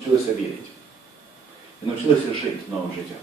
навчилися вірити. І навчилися жити новим життям.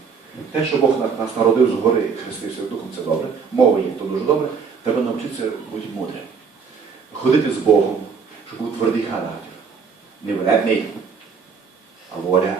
Те, що Бог нас народив згори, хрестився Духом, це добре. Мова є, то дуже добре. Треба навчитися бути мудрим. Ходити з Богом, щоб був твердий характер. Не вредний, а воля.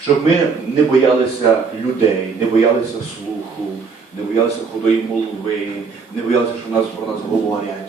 Щоб ми не боялися людей, не боялися слуху, не боялися худої молви, не боялися, що нас про нас говорять.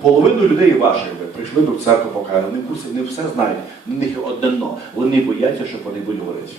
Половину людей ваших ви прийшли до церкви покаяли, вони в не все знають, на них одне но. Вони бояться, що вони будуть говорити.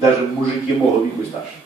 Навіть мужики мого віку і старші.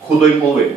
Худої молви.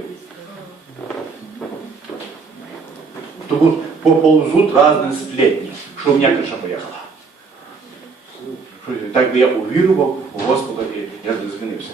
Тому поползуть разні сплетні, що в мене криша поїхала. Так би я увірував у Господа і я б звинився.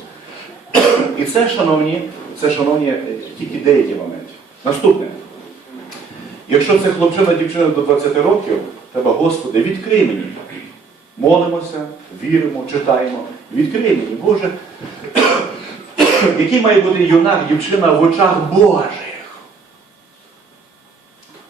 І це, шановні, це, шановні, тільки деякі моменти. Наступне. Якщо це хлопчина, дівчина до 20 років, треба, Господи, відкрий мені. Молимося, віримо, читаємо. Відкрий мені, Боже, який має бути юнак, дівчина в очах Божих.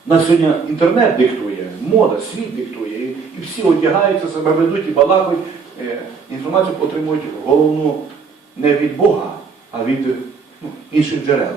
На сьогодні інтернет диктує, мода, світ диктує, і, і всі одягаються, себе ведуть і балакають, е, інформацію отримують головну не від Бога, а від ну, інших джерел.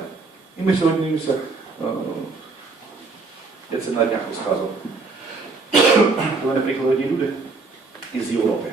І ми сьогодні е, я це на днях розказував. До мене приїхали одні люди із Європи.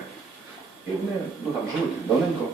І вони ну, там живуть давненько,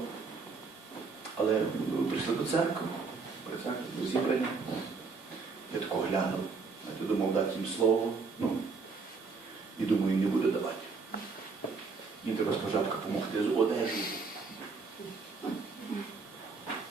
але прийшли до церкви, при церкві, до зібрання. Я тако глянув, я думав дати їм слово, ну, і думаю, не буде давати. Їм треба спочатку допомогти з одежею.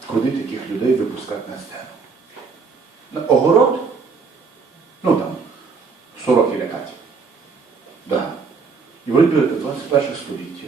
Куди таких людей випускати на сцену? На огород? Ну там, 40 і лякать. Да. І вони беруть 21 століття.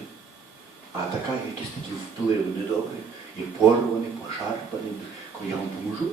А така якісь такі впливи недобрі, і порвані, пошарпані, коли я вам поможу.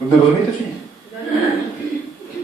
Ви не розумієте чи ні?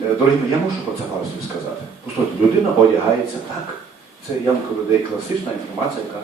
Е, Дорогі я можу про це пару слів сказати. Послухайте, людина одягається так. Це я вам кажу, де класична інформація, яка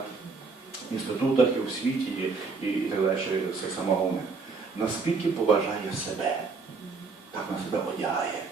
інститутах і в світі, і, і, і так далі, це саме головне. Наскільки поважає себе, так на себе одягає.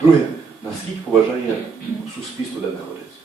Друге, наскільки поважає суспільство, де знаходиться.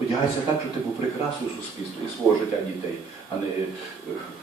Одягається так, що ти був прекрасною суспільству і свого життя дітей, а не е,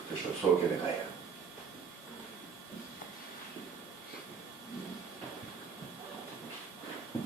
те, що 40 лягає.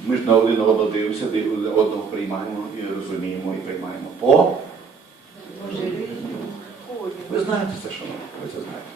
Ми ж на один одного дивимося, одного приймаємо і розуміємо, і приймаємо по. Ви знаєте це, шановні, ви це знаєте.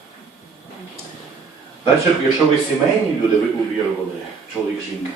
Далі, якщо ви сімейні люди, ви увірували, чоловік, жінка,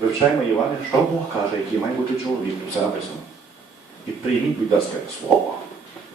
вивчаємо Івана, що Бог каже, який має бути чоловік, тут все написано. І прийміть, будь ласка, слово.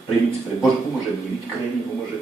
Прийміть. Боже, поможе мені, відкрий мені, поможе.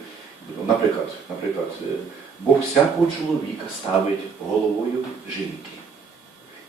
Наприклад, наприклад, е, Бог всякого чоловіка ставить головою жінки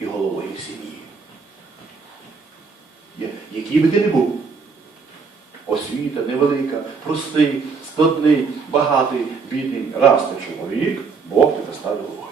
і головою сім'ї. Який би ти не був, освіта невелика, простий, складний, багатий, бідний, раз ти чоловік, Бог тебе ставить головою.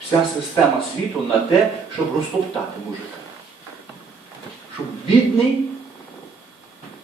Вся система світу на те, щоб розтоптати мужика. Щоб бідний,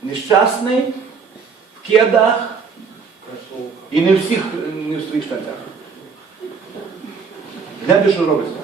нещасний, в кедах і не всіх, не в своїх штанцях. Гляньте, що робиться.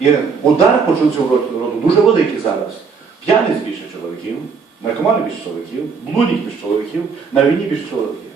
І удар по цьому роду дуже великий зараз. П'яниць більше чоловіків, наркоманів більше чоловіків, блудних більше чоловіків, на війні більше чоловіків.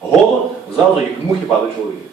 Голод завжди як мухи падають чоловіки.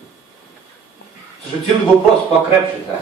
Це ще цілий вопрос, хто крепший треба.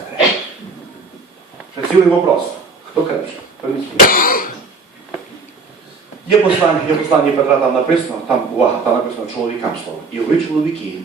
Цілий вопрос. Хто крепший? Є послання, є послання Петра, там написано, там увага, там написано чоловікам слово. І ви, чоловіки,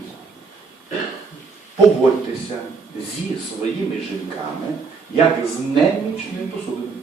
поводьтеся зі своїми жінками, як з немічною посудиною.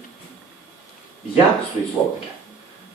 Як стоїть слово таке?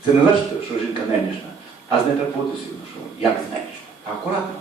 Це не значить, що жінка немічна, а з нею треба поводитися, що як з немічною. А акуратно.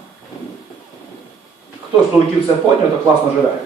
Хто з чоловіків це поняв, то класно живе.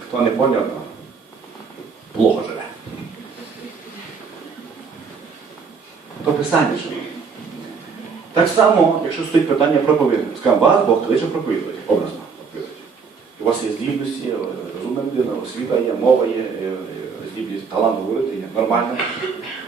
Хто не поняв, то плохо живе. То писання що. Так само, якщо стоїть питання проповідання, скажімо, вас Бог кличе проповідувати, образно проповідувати. У вас є здібності, розумна людина, освіта є, мова є, е, е, здібність, талант говорити є, нормально.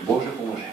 Боже поможе.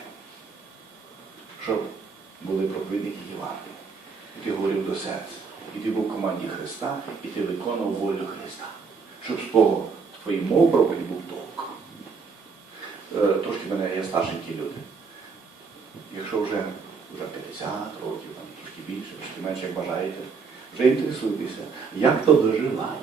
Щоб були проповідники Євангелія. і ти говорив до серця, і ти був в команді Христа, і ти виконував волю Христа. Щоб з того з твоїх мов проповіді був толк. Е, Трошки мене є старшенькі люди. Якщо вже, вже 50 років, там, трошки більше, трошки менше, як бажаєте, вже інтересуйтеся, як то доживає.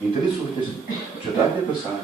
Інтересуйтесь, читайте Писання.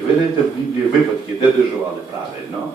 І ви знайдете в Біблії випадки, де доживали правильно,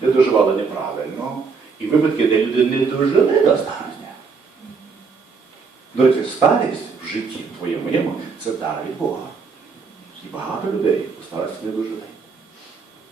де доживали неправильно, і випадки, де люди не дожили до старості. До речі, старість в житті твоєму це дар від Бога. І багато людей у старості не дожили.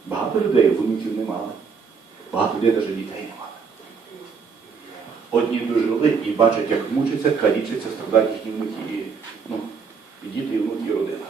Багато людей внуків не мали. Багато людей навіть дітей не мали. Одні дожили і бачать, як мучаться, калічаться, страдають їхні внуки. Ну, і діти, і внуки, і родина.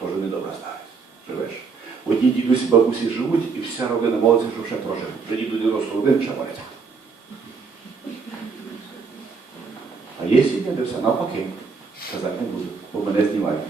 Тож недобра старість. Живеш. Одні дідусі, бабусі живуть, і вся родина молиться, щоб ще прожив. Вже діду 91 ще мають. А є сім'я, де все навпаки. Казати не буду, бо мене знімають.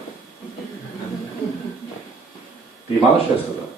Піймали, що я сказав?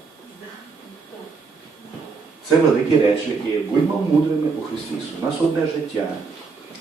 Це великі речі, які будьмо мудрими у Христі. У нас одне життя.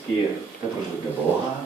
І те прожити для Бога,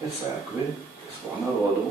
для церкви, свого народу,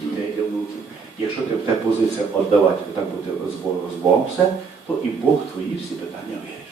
дітей, для внуків. Якщо ти в те позиція віддавати, так бути з Богом, все, то і Бог твої всі питання вирішить.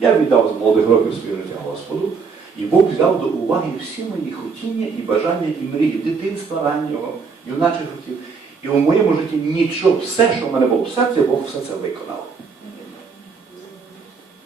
Я віддав з молодих років своє життя Господу, і Бог взяв до уваги всі мої хотіння і бажання, і мрії, дитинства раннього, юначих років. І у моєму житті нічого, все, що в мене було в серці, Бог все це виконав.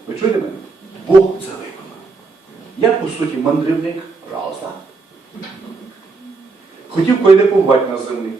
Ви чуєте мене? Бог це виконав. Я, по суті, мандрівник, пожалуйста. Хотів койде побувати на землі.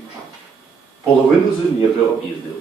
Половину землі я вже об'їздив.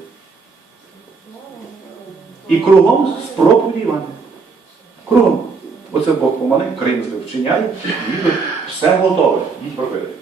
І кругом з проповіді Івана. Кругом. Оце Бог помаленьку, країнство вчиняє, ніби все готове. Їдь проповідати.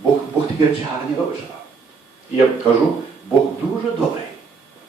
Бог, Бог такі речі гарні робить. що. І я кажу, Бог дуже добрий.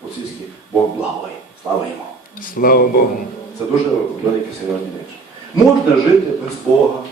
Російський Бог благий. Слава йому. Слава Богу. Це дуже великі серйозні речі. Можна жити без Бога.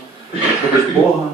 Без Бога,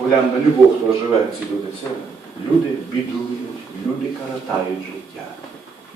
поглянь на любов, хто живе ці люди. Це люди бідують, люди каратають життя.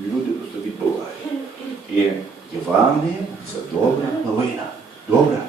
Люди просто відбувають. І Євангеліє це добра новина. Добра.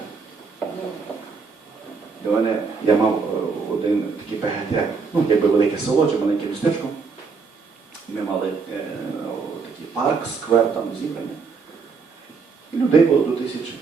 До мене я мав е, один такий ПГТ, ну, якби велике село чи маленьке містечко. Ми мали е, такий парк, сквер там зібрання. І людей було до тисячі.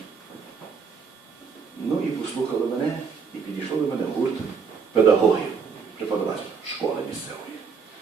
Ну і послухали мене, і підійшов до мене гурт педагогів, преподавателів школи місцевої.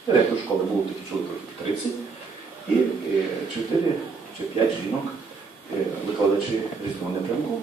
Директор школи був такий чоловік 30, і е, 4 чи 5 жінок, е, викладачі різного напрямку,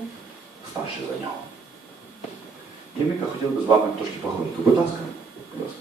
старші за нього. І ми хотіли би з вами трошки поговорити. Будь ласка, будь ласка.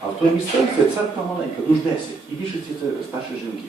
А в той місцевці церква маленька, душ 10, і більшість це старші жінки.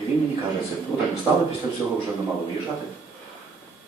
І він мені каже, це, ну так ми стали після цього вже не мало виїжджати.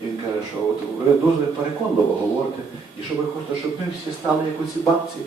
І він каже, що от ви дуже переконливо говорите, і що ви хочете, щоб ми всі стали як оці бабці.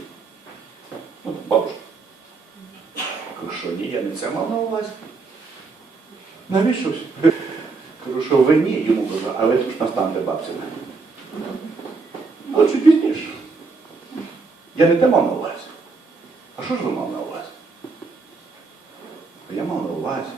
Ну, бабушка. Кажу, що ні, я не це мав на увазі. Навіщо? Кажу, що ви ні, йому кажу, а ви ж настанете бабцями. Ну, чуть пізніше. Я не те мав на увазі. А що ж ви мав на увазі? Я мав на увазі,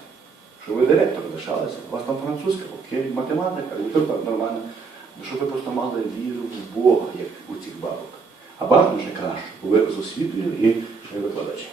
що ви директор лишалися, у вас там французька, окей, математика, література нормально. Ну, Щоб ви просто мали віру в Бога, як у цих бабок. А бажано ще краще, бо ви з освітою і ще викладачі.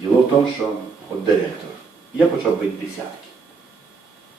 Діло в тому, що от директор. Я почав бити десятки.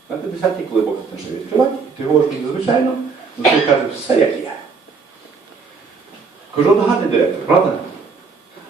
На 50 коли Бог почне відкривати, ти говориш звичайно, ну ти каже, все як є. Кажу, ну гарний директор, правда?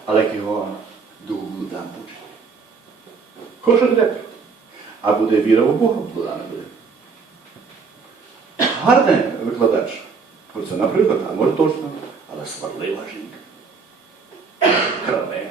Але його духу блуда буде. Кожен директор. А буде віра в Бога, блуда не буде. Гарний викладач. Оце, наприклад, а може точно, але сварлива жінка. Кране,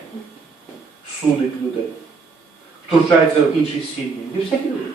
судить людей, втручається в інші сім'ї. І всякі люди.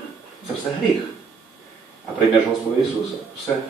Це все гріх. А приймеш Господа Ісуса. Все,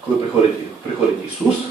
коли приходить, приходить Ісус,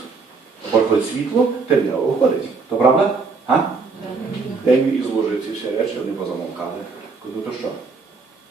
або світло, темрява уходить. То правда? А? Їм і зложив ці всі речі, вони позамовкали. Кажу, то що?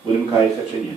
Будемо чи ні?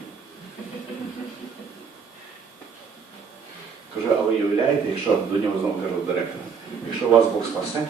Кажу, а ви уявляєте, якщо до нього знову кажу директор, якщо вас Бог спасе,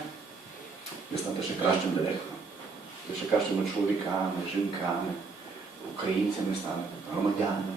ви станете ще кращим директором, ви ще кращими чоловіками, жінками, українцями станете, громадянами.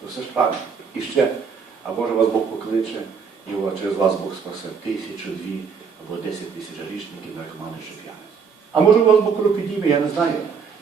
То все ж правильно. І ще, а може вас Бог покличе, і через вас Бог спасе тисячу, дві або десять тисяч грішників, наркоманів чи п'яниць. А може у вас Бог руку підійме, я не знаю.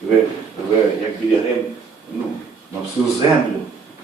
І ви, ви як білягрим, ну, на всю землю,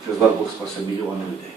через вас Бог спасе мільйони людей.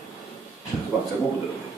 Через вас це Бог буде робити.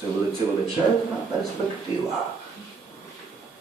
Це, це величезна перспектива.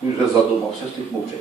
Він вже задумався, стоїть мовчить.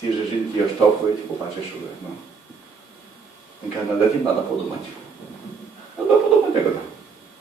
Ці ж жінки оштовхують, побачиш, що ви. Ну. Він каже, над цим треба подумати.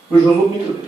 Ви ж розумні люди.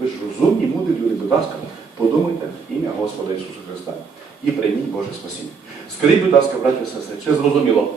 Ви ж розумні, мудрі люди, будь ласка, подумайте ім'я Господа Ісуса Христа і прийміть Боже спасіння. Скажіть, будь ласка, браті сестри, чи зрозуміло?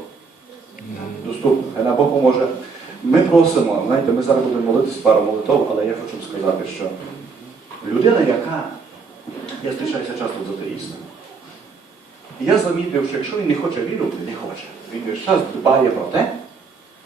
Доступно, хай нам Бог поможе. Ми просимо, знаєте, ми зараз будемо молитися пару молитов, але я хочу сказати, що людина, яка, я зустрічаюся часто з атеїстами, я замітив, що якщо він не хоче вірувати, не хоче. Він весь час дбає про те,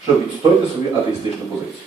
щоб відстояти свою атеїстичну позицію.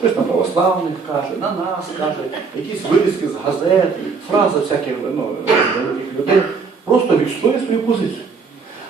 Хтось на православних каже, на нас каже, якісь вирізки з газет, фрази всяких ну, великих людей. Просто відстоює свою позицію.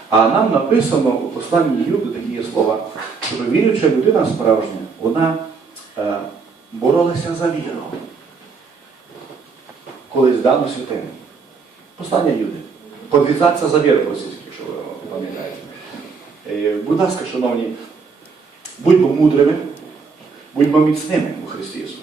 А нам написано у посланні Юди такі слова, що віруюча людина справжня, вона е, боролася за віру. Колись дано святим. Послання Юди. Подвізатися за віру російську, якщо ви пам'ятаєте. Е, Будь ласка, шановні, будьмо мудрими, будьмо міцними у Христі Ісусі.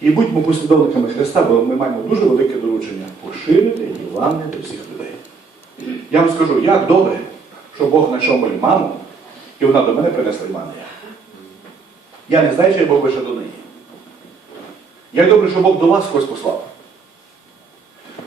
І будьмо послідовниками Христа, бо ми маємо дуже велике доручення поширити Євангеліє до всіх людей. Я вам скажу, як добре, що Бог знайшов мою маму, і вона до мене принесла Євангелія. Я не знаю, чи Бог вийшов до неї. Як добре, що Бог до вас когось послав.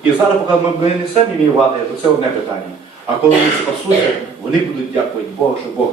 І зараз, поки ми не самі Євангелія, то це одне питання. А коли вони спасуться, вони будуть дякувати Богу, що Бог